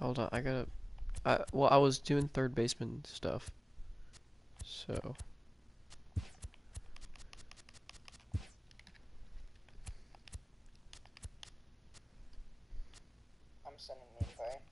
Hold on, I gotta. I well, I was doing third baseman stuff. So. I'm sending the invite.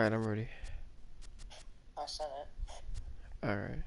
Alright, I'm ready. I sent it. Alright.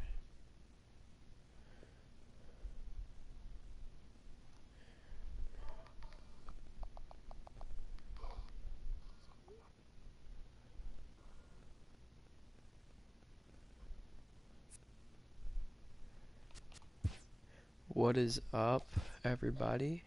What is up, everybody?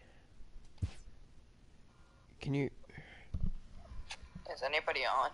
Can you Is anybody on?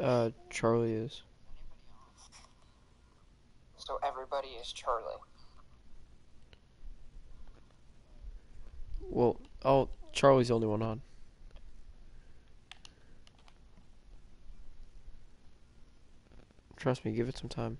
uh Charlie is. So everybody is Charlie. Well, oh, Charlie's the only one on. Trust me, give it some time.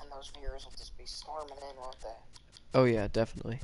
And those viewers will just be storming in, won't they? Oh yeah, definitely.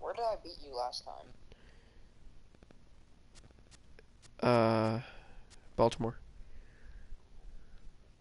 Where did I beat you last time? Uh, Baltimore.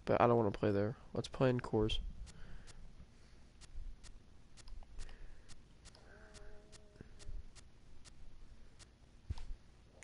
But I don't want to play there. Let's play in Coors.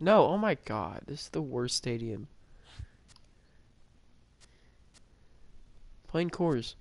No, oh my god, this is the worst stadium. Playing Coors.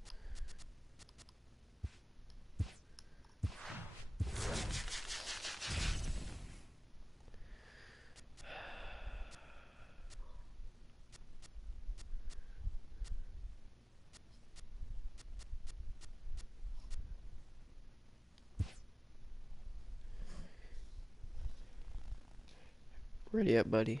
Ready up, buddy.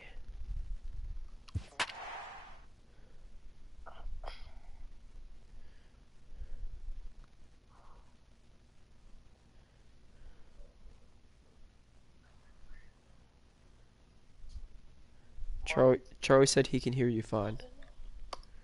Charlie, Charlie said he can hear you fine.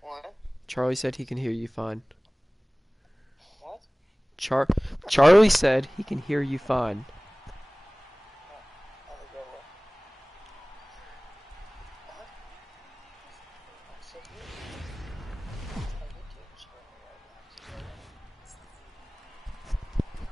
What? Charlie said he can hear you fine. What? Char, Charlie said he can hear you fine. Oh, go away. What? I said you. It's my YouTube screen right now.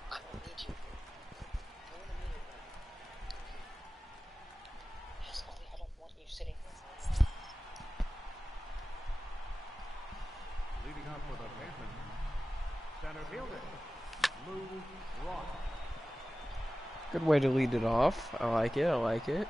I don't need you. I want to meet you. Yes, Ollie, I don't want you sitting. Leading up for the Panthers, center fielder, Lou Ross. Lead it off. I like it. I like it.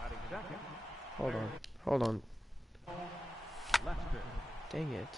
Batting second, Hold on. Hold on. Lester. Dang it.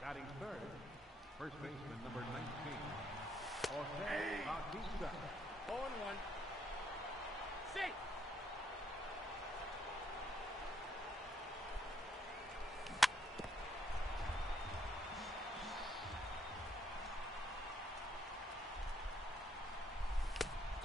Batting third, first baseman number 19, Jose Bautista. Hole in one. Safe.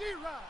Stop. Suck it up. What do you Batting mean, fourth, left fielder. I'm just so trash. Count, 0-2. Hey, he beat it out. Ball one. The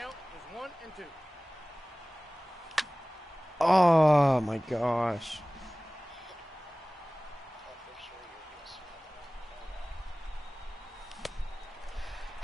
count is one and two. Oh my gosh. thought for sure you were gonna swing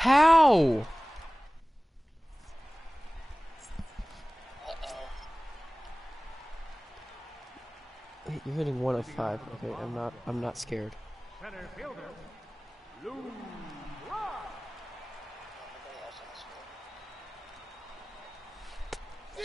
it. Uh-oh. You're hitting one of five. Okay, I'm not. I'm not scared. Center fielder, Lou Rock. Nobody else on the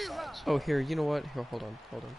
score. Besides, Oh, here. You know what? Here, hold on. Hold on.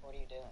What are you doing?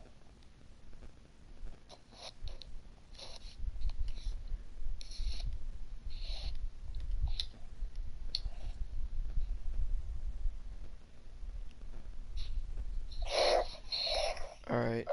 All right.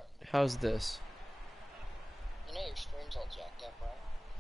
How's this? You know your screen's all jacked up, right?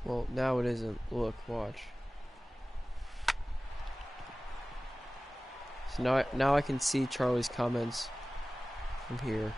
Well, now it isn't. Look, watch. So now, I, now I can see Charlie's comments from here.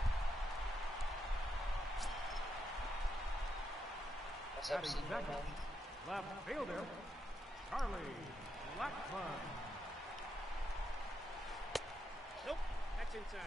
What's up, second, left fielder, Charlie Blackmon. Nope, that's inside.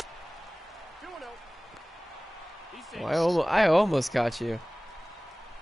Two and oh. He's safe. Well, I almost, I almost got you.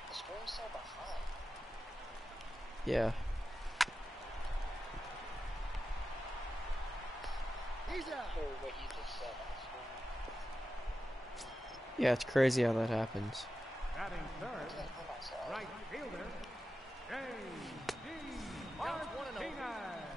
The screen's still behind. Yeah. He's out. Hear what you just said on the screen. Yeah, it's crazy how that happens. Batting I third, can't hear myself. right fielder, J.D. Count one and oh. Martinez.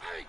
Hey!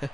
Two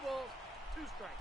balls, two strikes.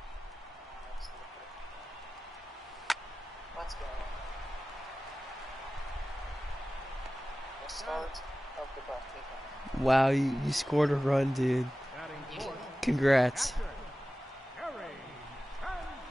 The start of the. Wow, you, you scored a run, dude. Congrats. catcher, Gary Sanchez.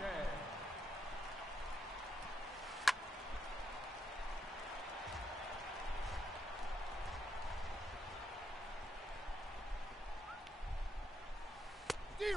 D-Rod.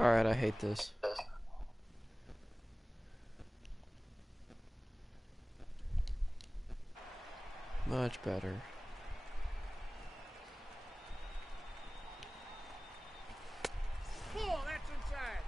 Alright, I hate this. Much better. Ball, that's inside.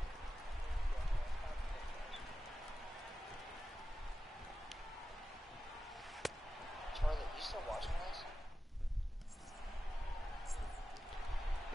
Charlie, you still watching this?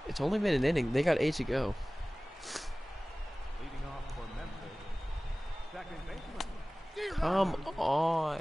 It's only been an inning. They got eight to go. Leading off for Memphis, second baseman, D-Rod. Come on.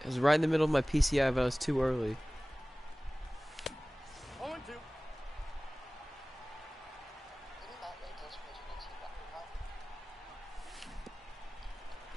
It was right in the middle of my PCI, but I was too early. Oh and two. Didn't that make us pitch against you back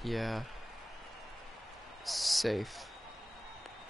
Yeah. Safe.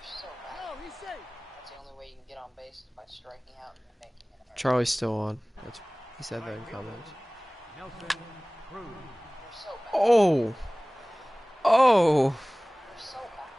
So bad. No, he's safe. That's the only way you can get on base is by striking out and then making an error. Charlie's still on. That's he said that in comments. Nelson Cruz. You're so bad. Oh. Oh.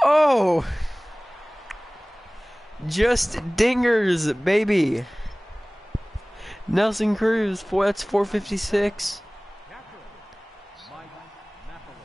Oh. Just dingers, baby. Nelson Cruz, that's 456. Catcher, Mike Napoli.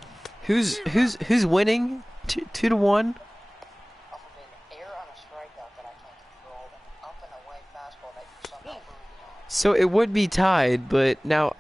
Who's who's who's winning? Two, two to one. So it would be tied, but now,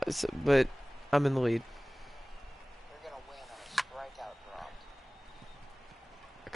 but I'm in the lead.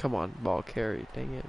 Come on, ball carry. Dang it.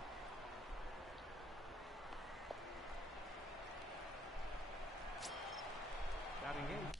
Batting eight.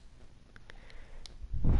Buddy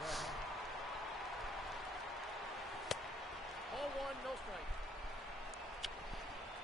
Red. Ball one, no strike.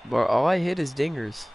But all I hit is dingers.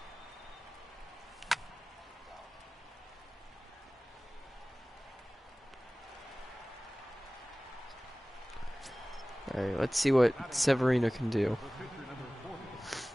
Alright, let's see what Severino can do. The pitcher number 40. Luis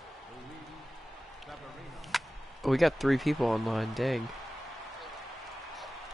Severino. Oh, we got three people online, dang.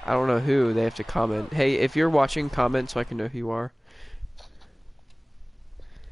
I don't know who, they have to comment. Hey, if you're watching, comment so I can know who you are.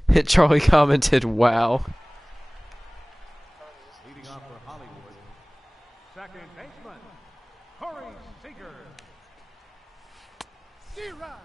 Charlie commented, wow. Leading off for Hollywood. Second baseman. Corey Seager. D-Rod.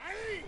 Hey!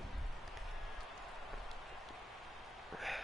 Oh, shoot. Of course. Batting fifth. The shortstop. Hanley Ramirez. Out. Batting seventh.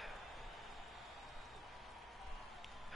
First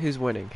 ball winning?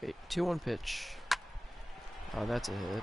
Wait, 2 1 pitch. Oh, that's a hit.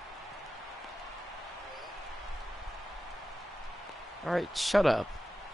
Alright, shut up.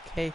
Okay?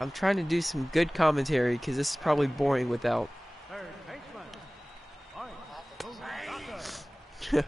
I'm trying to do some good commentary because this is probably boring without.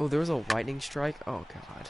Oh, there was a lightning strike? Oh, God.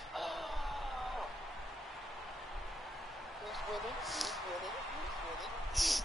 Who's winning? Who's winning? Who's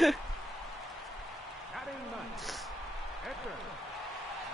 winning? Batting ninth. Pitcher.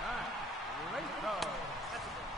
Matt Rato. That's a ball.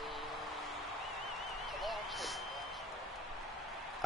Uh, can they actually answer?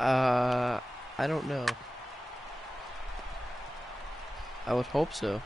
Uh, I don't know. I would hope so.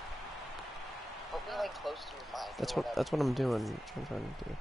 Put like close to your mic. That's what that's what I'm doing. I'm trying to do.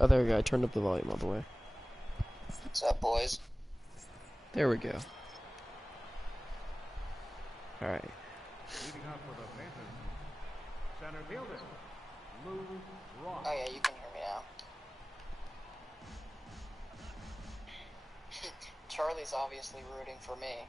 Oh, there we go. I turned up the volume all the way. What's up, boys? There we go. All right. Leading off for the Panthers. Center fielder. Lou Ross. Oh yeah, you can hear Charlie's obviously rooting for me.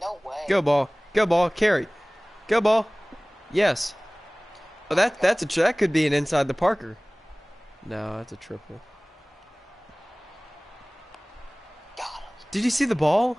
No way. Go ball. Go ball. Carry. Go ball. Yes. Oh, that that's a that could be an inside the Parker. No, that's a triple. Got him. Did you see the ball?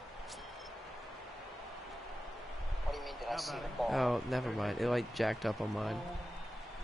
What do you mean? Did I see the ball? Oh, never mind. It like jacked up on mine.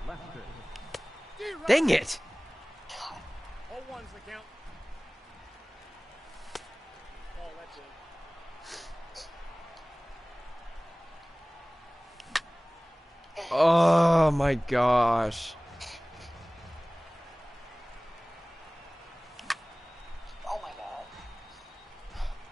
Lester. D-Rod. Dang it! God. All one's the count. Oh, that's it. Oh my gosh. Oh my god.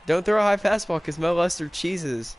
Don't throw a high fastball because Mo Lester cheeses.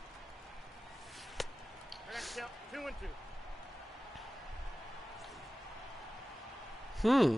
The next count, two and two. Hmm.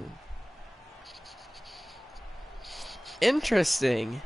Interesting.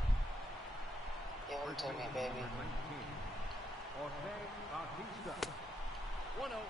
Give him to me, baby. Number 19. Jose Bautista. One oh.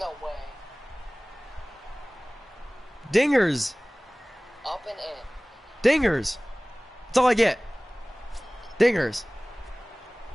No way. Dingers! Up and in. Dingers! That's all I get. Dingers.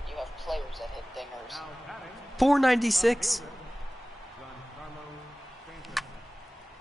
You have players that hit dingers. 496.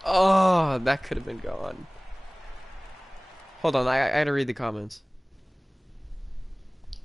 Oh, that could have been gone. Hold on, I, I gotta read the comments.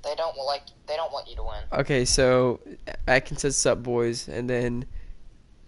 They don't like. They don't want you to win. Okay, so Atkins said "Sup, boys," and then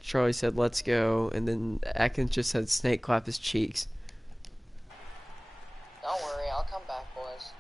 Charlie said "Let's go," and then Atkins just said "Snake clap his cheeks." Don't worry, I'll come back, boys.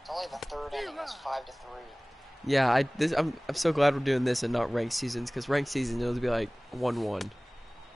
It's only the third inning. It's five to three. Yeah, I this I'm I'm so glad we're doing this and not ranked seasons because ranked season it'll be like one one.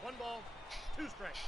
One ball, two strikes.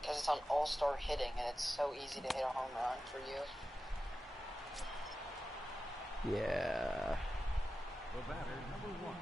Because it's on all-star hitting, and it's so easy to hit a home run for you. Yeah. The batter, number one,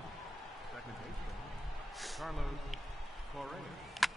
second baseman, Carlos Correa.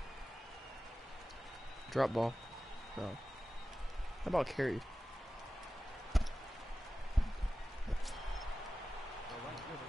Drop ball. No. How about carried?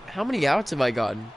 How many outs have I gotten?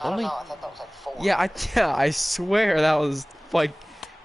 I don't Only- know. I thought that was like four. Yeah, I yeah, I swear that was like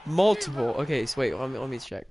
multiple. Okay, so wait, let me let me check.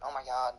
Oh my god.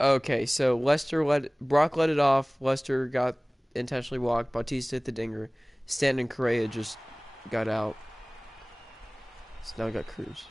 Okay, so Lester let Brock let it off. Lester got intentionally walked. Bautista hit the dinger. Stanton Correa just got out. So now we got Cruz.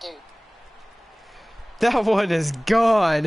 Dude, That one is gone.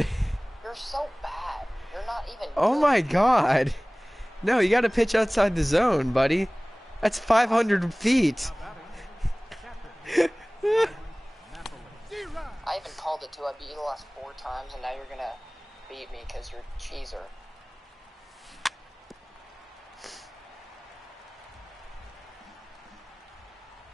you're so bad. You're not even. Oh good. my god. No, you got to pitch outside the zone, buddy. That's 500 feet. I even called it too. I beat you the last four times, and now you're gonna beat me because you're cheeser.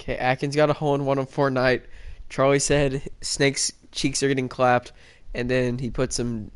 Okay, Atkins got a hole in one on Fortnite. Charlie said Snake's cheeks are getting clapped, and then he put some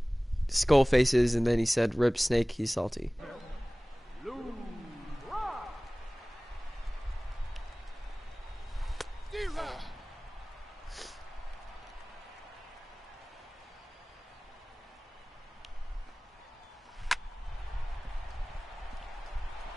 skull faces, and then he said, "Rip Snake, he's salty."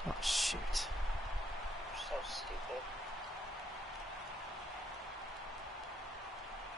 Oh shoot! So stupid.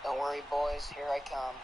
Don't worry, boys. Here I come.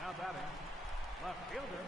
Now batting, left fielder,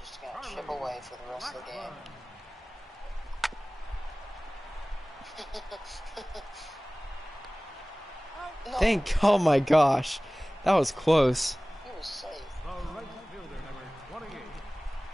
Just gonna chip away for the rest of the game. no, Thank. Oh my gosh, that was close. was safe. the right fielder, number 28,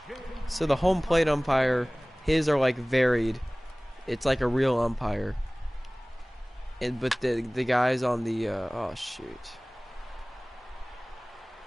James So the home plate umpire, his are like varied. It's like a real umpire. And but the the guys on the uh, oh shoot.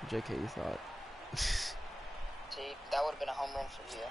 JK, you thought. See, that would have been a home run for you.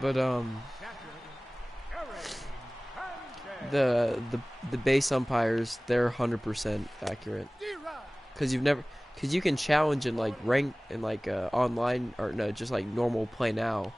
But um, catcher, Eric Sanchez. the the the base umpires, they're hundred percent accurate. Cause you've never, cause you can challenge in like rank in like uh, online or no, just like normal play now.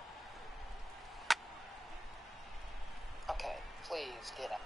Okay, please get him.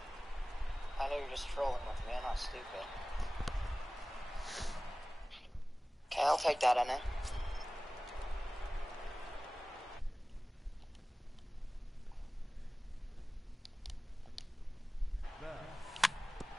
I know you're just trolling with me. I'm not stupid. Okay, I'll take that in it.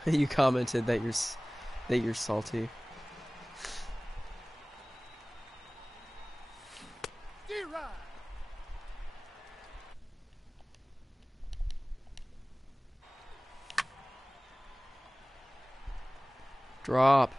you commented that you're that you're salty. Drop.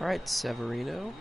All right, Severino.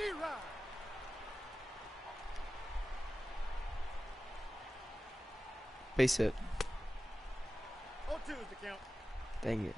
D-Rod. Base hit. 0-2 is the count. Dang it.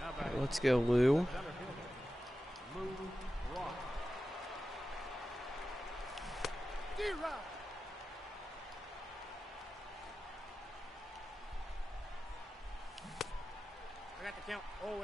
now All batting, right, let's go, Lou. center fielder, Lou Ross. D-Rod. I got the count 0 and 2.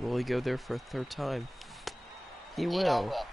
Will he go there for a third time? He Indeed, I will. will.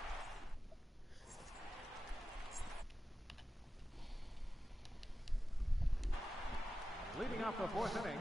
Leading off the fourth inning,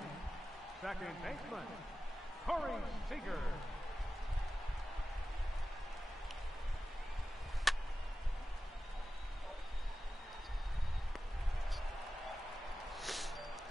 second baseman, Corey Seager.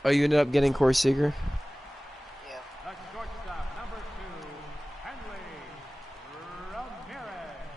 Oh, you ended up getting Corey Seager? Yeah. The shortstop, number two, Hanley Ramirez.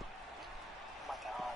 Oh my god.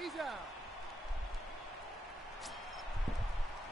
He's out.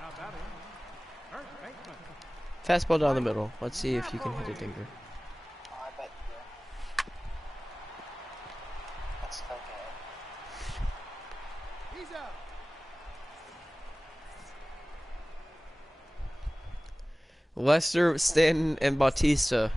Now batting, first baseman, Fastball down the middle. Let's see if you can hit a dinger. He's. Lester, Stanton, and Bautista.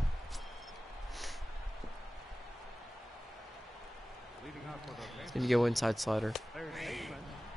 bench, Gonna go inside slider.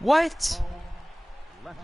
What? Lester.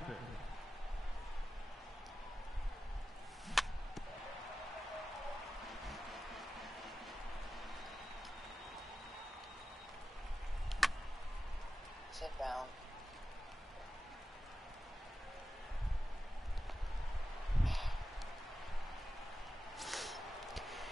Sit down.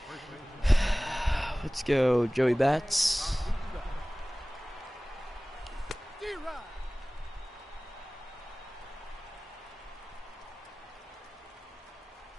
First baseman, Let's go, Joey Bats.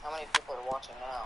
How many people are watching now?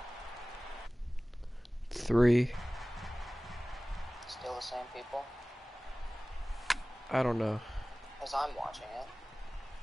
Three. Still the same people? I don't know. Because I'm watching it.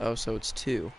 Oh, so it's two.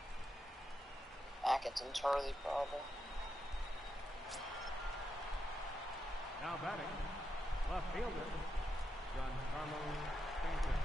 Atkins and Turley, probably. now batting, left fielder, Giancarlo Stanton.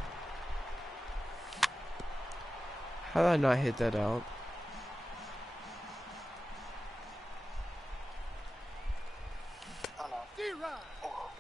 How did I not hit that out? Oh no. D-Rod. Oh.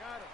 Got him.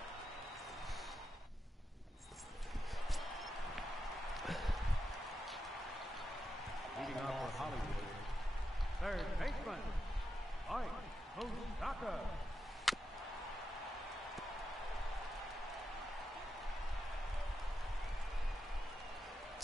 Leading off for Hollywood, third baseman, Mike Moustakas.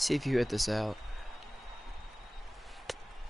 See if you hit this out.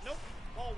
Nope. Ball one.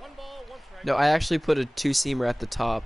One ball, one strike. No, I actually put a two seamer at the top.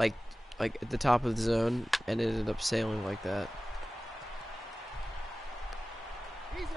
Like like at the top of the zone and it ended up sailing like that. He's out.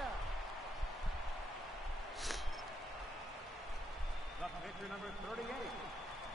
Oh, Left pitcher number 38,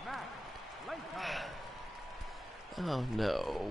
Matt Layton. Oh no.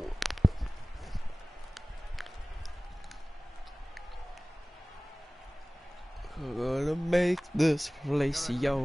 Gonna make this place your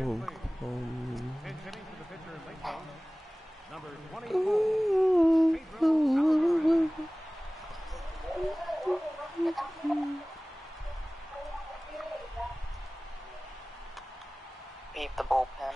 home. Pinch hitting to the pitcher Layton, number 24, Pedro Alvarez. Beat the bullpen.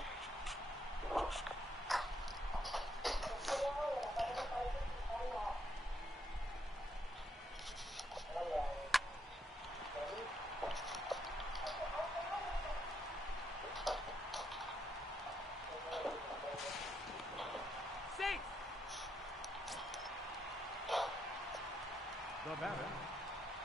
Safe. The batter,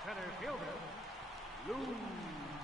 center fielder, Lou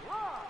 Rock.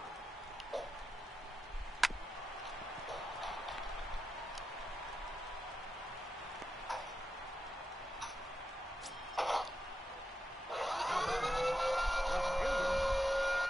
Left fielder,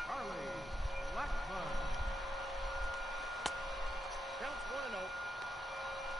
Charlie Blackmon. Counts one and oh.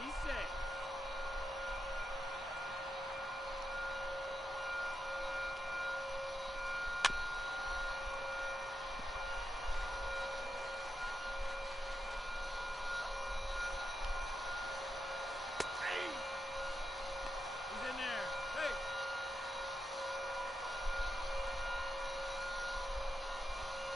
He's safe.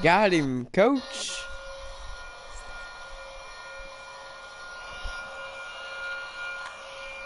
Got him, coach.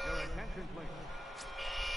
Your.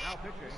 Now pitching.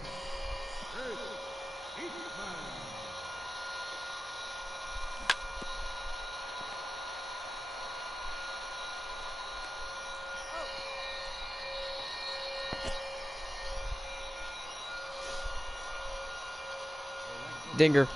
Dinger.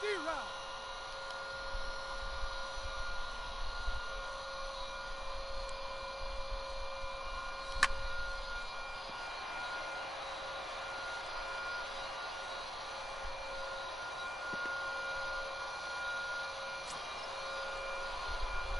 D-Rock.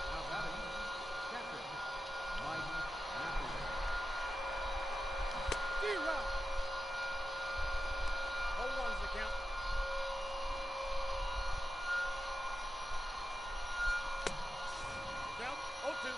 Now batting. Catcher. Mike Matthews. D-Rock. Oh, one's the count. Count. Oh, two.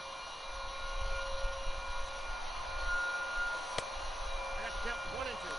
I got to count one and two.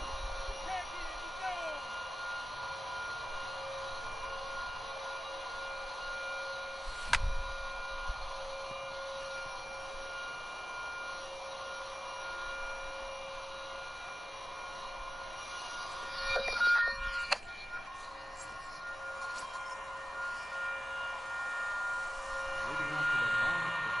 Leading off to the long side.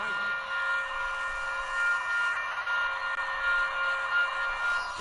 Right.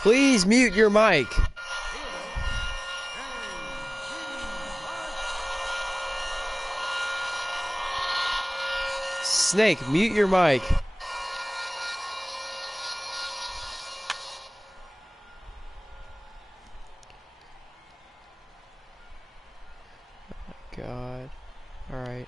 Please mute your mic. Snake, mute your mic. God. Alright.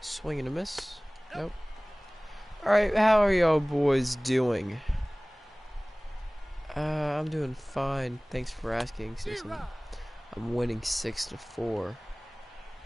Swing and a miss. Nope. Alright, how are y'all boys doing? I'm doing fine. Thanks for asking. I'm winning six to four.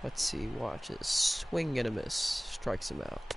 Let's see. Watch it. Swing and a miss. Strikes him out.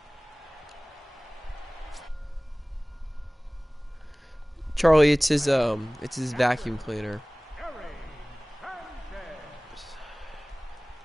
Charlie, it's his um, it's his vacuum cleaner.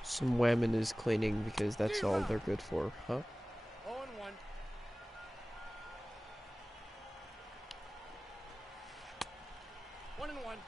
Some women is cleaning because that's all they're good for, huh? Oh, and one. One and one.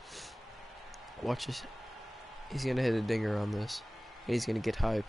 Watch this. He's gonna hit a dinger on this. He's gonna get hype.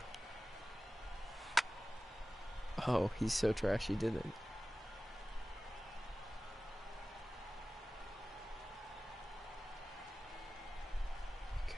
Oh, he's so trash he didn't.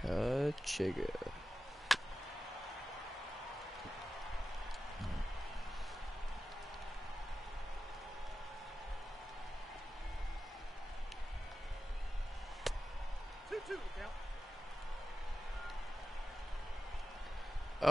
Kachiga. Two, two, the count.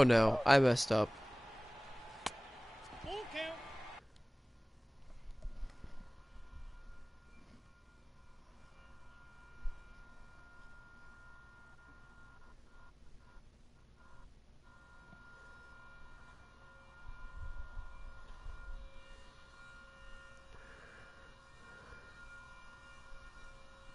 Oh no, I messed up. Full count.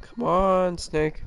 Come on, Snake.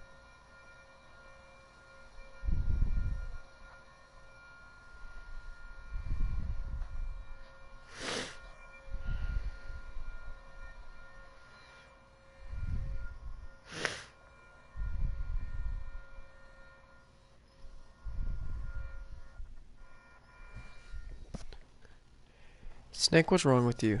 Snake, what's wrong with you?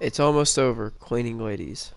It's almost over, cleaning ladies.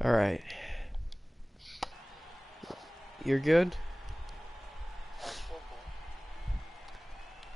Alright. You're good?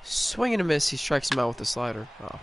Swing and a miss, he strikes him out with the slider. Oh.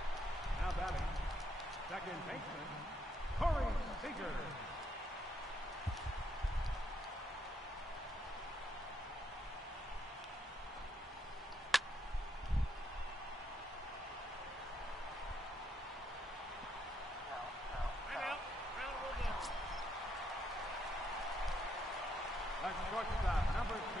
number two,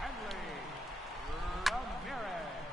Hanley Ramirez.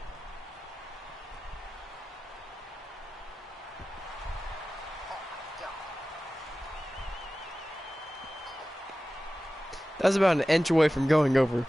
That was about an inch away from going over.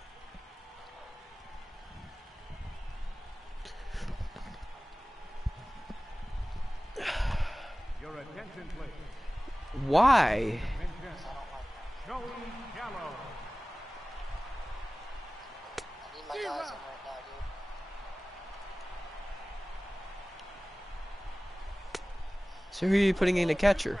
So who are you putting in a catcher?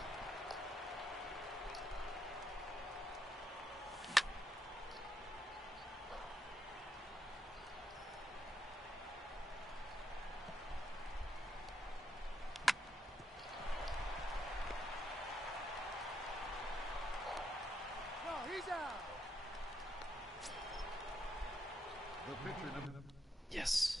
Yes.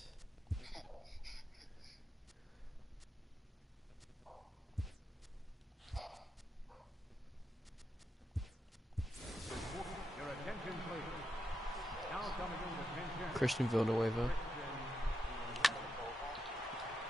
Christian Villanueva.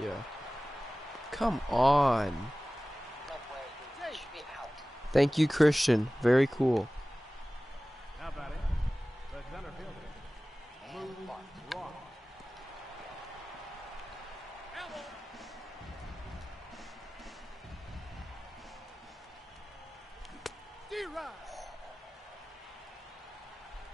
Yeah. Come on. Thank you, Christian. Very cool.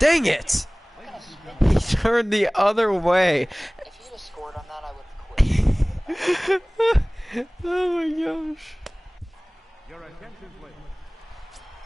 Dang it! He turned the other way. That, oh my gosh. Your attention, please.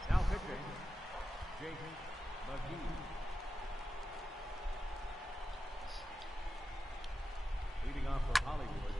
Now pitching, Jason McGee. Leading off for Hollywood,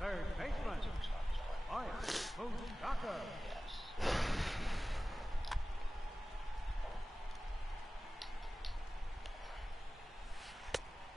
third baseman, Ryan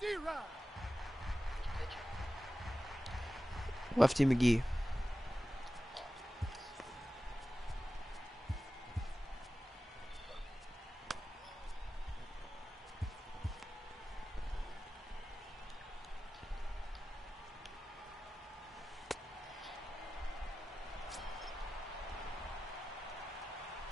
D-Rod. Lefty McGee.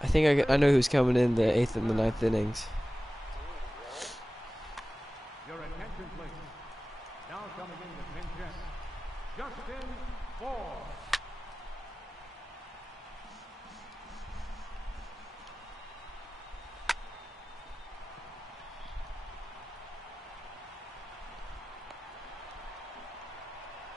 I think I, I know who's coming in the eighth and the ninth innings.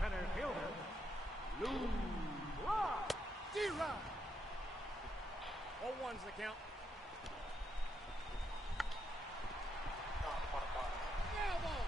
Center fielder, Lou Brock. D-Rod. 0-1's the count. Oh, what a ball. Now ball.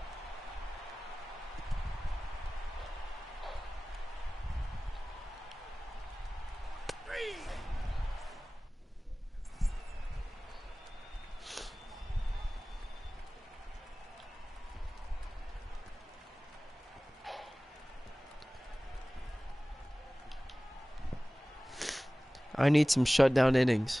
I need some shutdown innings.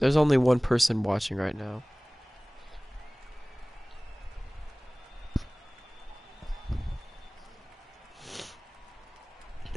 There's only one person watching right now.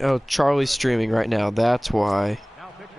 Oh, Charlie's streaming right now. That's why. Now pitching,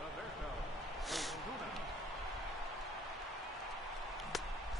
Roberto Osuna.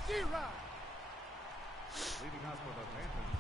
D-Rod. Leading off for the Phantoms,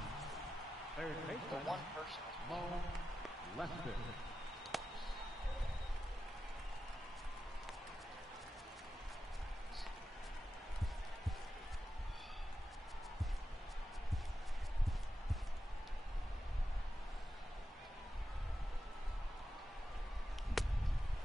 third The baseman, one person. Mo Lester.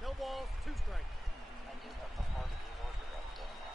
No balls, two strikes. I do have the heart of the order up there now.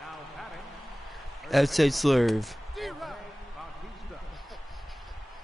Now batting, Outside slurve. D-Rod. Bautista.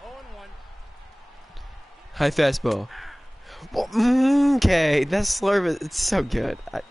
0-1. High fastball. Mm, okay, that slurve is it's so good. I.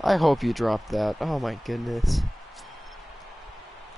I hope you dropped that. Oh my goodness. All right, Stanton. Left fielder, Giancarlo Stanton. 1-0. That's ball two.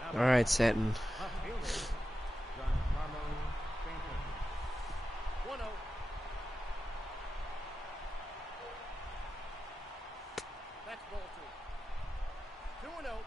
Two and oh.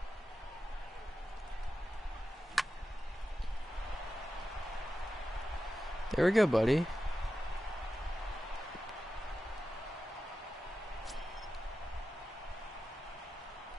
There we go, buddy.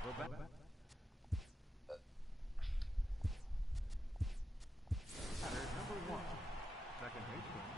Roberto. Batter number one, second baseman,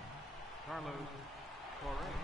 Carlos Correa.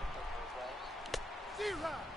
D-Rod.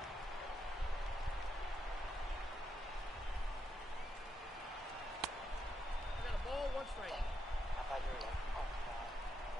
I got a ball, one strike. I thought you were like, oh god,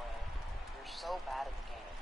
well, you're so bad at the game.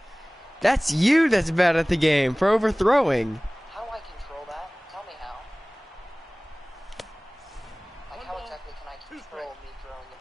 That's you that's bad at the game for overthrowing. How do I control that? Tell me how. Like, how exactly can I control me throwing the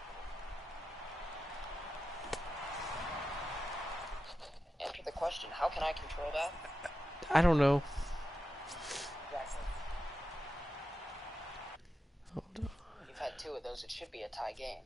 Answer the question. How can I control that? I don't know. Exactly. Hold on. You've had two of those. It should be a tie game.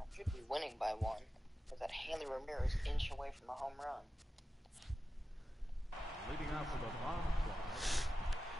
I should be winning by one. With that Hanley Ramirez inch away from the home run. Leading off for the bomb squad,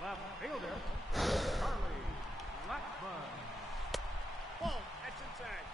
left fielder, Charlie Blackmon. Ball, that's inside.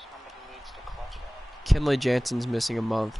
Somebody needs to clutch that. Kenley Jansen's missing a month.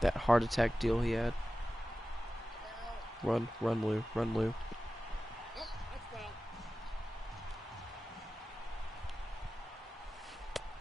That heart attack deal he had. Run, run, Lou, run, Lou. That's foul.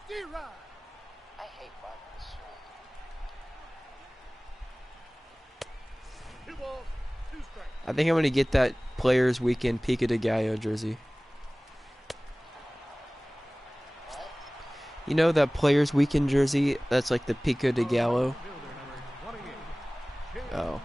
D-Rod. I hate watching this swing. Two balls, two strikes. I think I'm gonna get that Players Weekend Pico de Gallo jersey. You know that Players Weekend jersey? That's like the Pico de Gallo. Fielder number 28, Oh,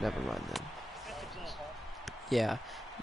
never mind then. Yeah,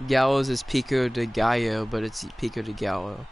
Gallo's is Pico de Gallo, but it's Pico de Gallo.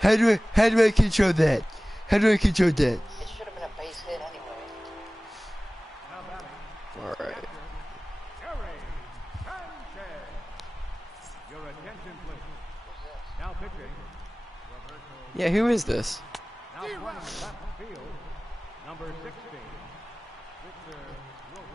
How do I how do I control that? How do I control that? It should have been a base hit anyway. Now batting, attention, please. Who's this? Now pitching. Roberto. Yeah, who is this? Now playing left field. Number 16. Victor Robles.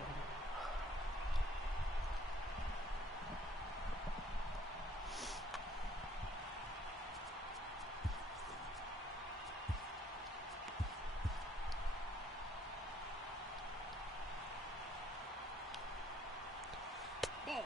Ball.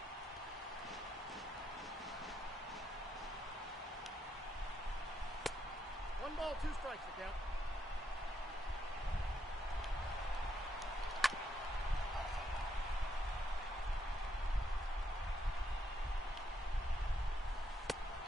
One ball, two strikes to count.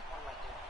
What am I doing?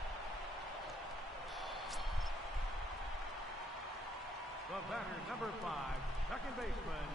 The batter, number five, second baseman,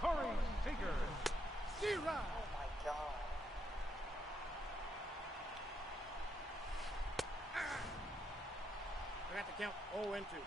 Corey Seager. Zero. Oh my god. I got to count 0 and 2.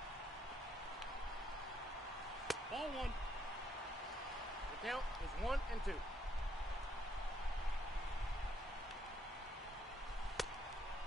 Ball one. The count is 1 and 2.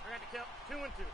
I got to count 2 and 2.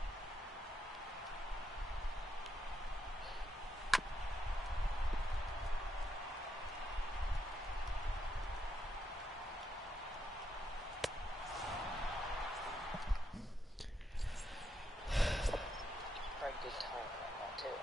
Probably good timing on that too.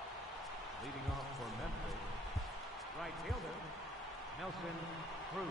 Leading off for Memphis, right fielder, Nelson Cruz.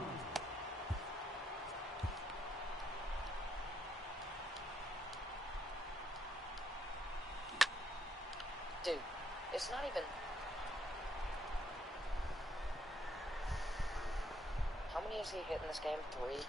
Dude, it's not even. How many has he hit in this game? Three?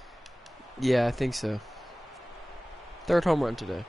Yeah, I think so. Third home run today.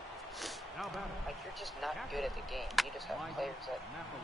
Like, you're just not good at the game. You just have players that. Napoli.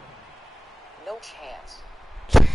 No chance.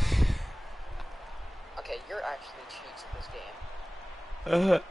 Okay, you're actually cheats at this game. Uh -huh.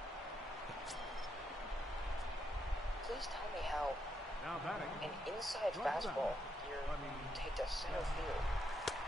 Please tell me how Now batting, an inside fastball you're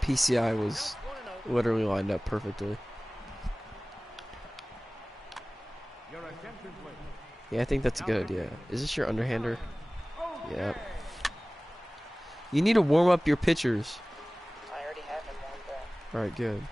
PCI was Count 1 and 0. literally lined up perfectly. Yeah, I think that's a good idea. Is this your underhander? Yeah. You need to warm up your pitchers. I already have him warmed. Alright, good.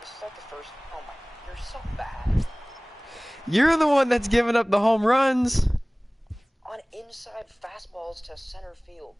This is like the first. Oh my, you're so bad. You're the one that's giving up the home runs. On inside fastballs to center field.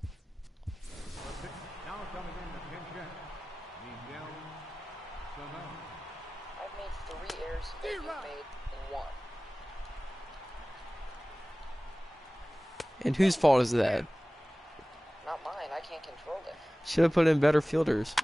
Now coming in to pinch hit, Miguel Sano. I've made three errors and you've D-Rock. made one. And whose fault is that? Not mine. I can't control it. Should have put in better fielders.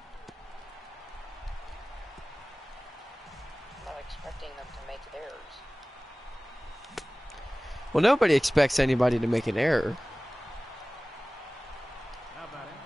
I'm not expecting them to make errors. Well, nobody expects anybody to make an error. Now batting,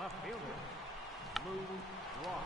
left fielder, Lou Ross.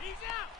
He's out.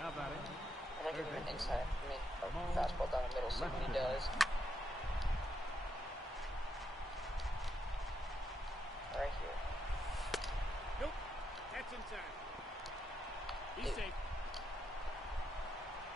Now batting, I'm gonna give him an inside. I mean, a fastball down the middle, see what he does. Right here. Nope. That's inside. He's safe.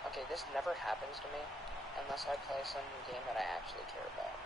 Okay, this never happens to me unless I play some game that I actually care about.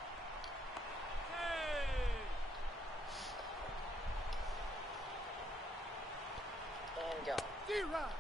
Hey. And go. D-Rock.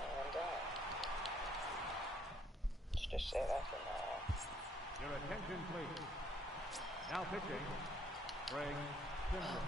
And go. Let's just say that for now. your attention, please. Now pitching, Greg Simmons.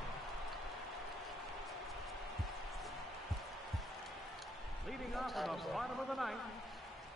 Leading off in the bottom of the ninth,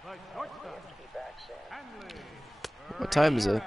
the shortstop, to be back soon. Hanley. What time is it?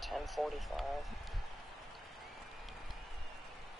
1045.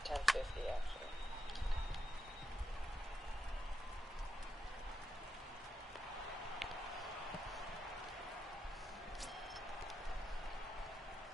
1050 actually.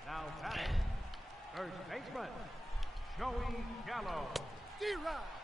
Now batting, first baseman, Joey Gallo. D-Rock.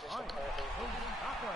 just Right. apparently Losing Tata.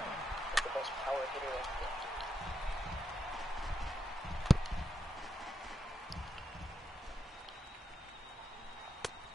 is the best power hitter in the game.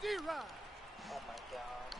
D-Rod. Oh my god.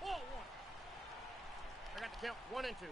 Ball one. I got the count one and two.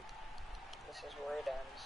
This is where it ends.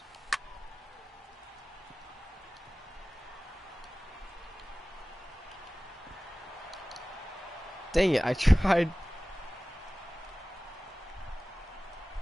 Dang it! I tried.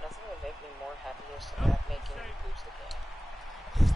Nothing would make me more happiest than that making me lose the game.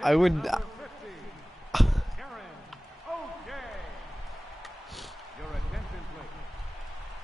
I would- number 50, Karen O'Shea. Your attention, please.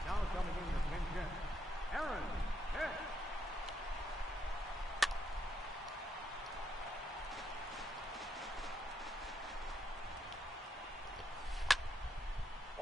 Now coming in Aaron.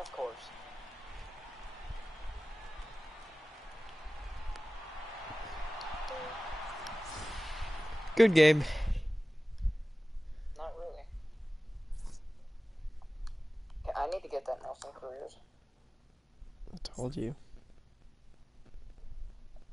Of course. Good game. Not really. Okay, I need to get that Nelson Cruz. I told you.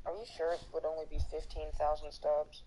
Are you sure it would only be 15,000 stubs?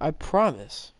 I promise.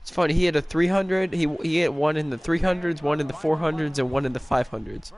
It's funny. He had a 300. He he hit one in the 300s, one in the 400s, and one in the 500s.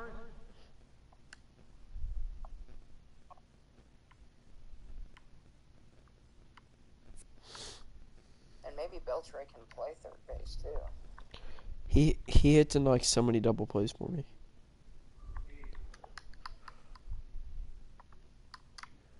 And maybe Beltre can play third base too. He hits in like so many double plays for me.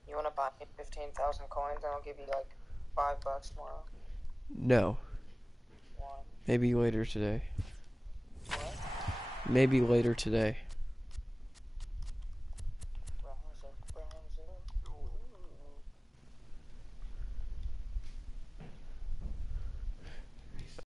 You want to buy me 15,000 coins and I'll give you like 5 bucks tomorrow? No, Why? maybe later today. What? Maybe later today.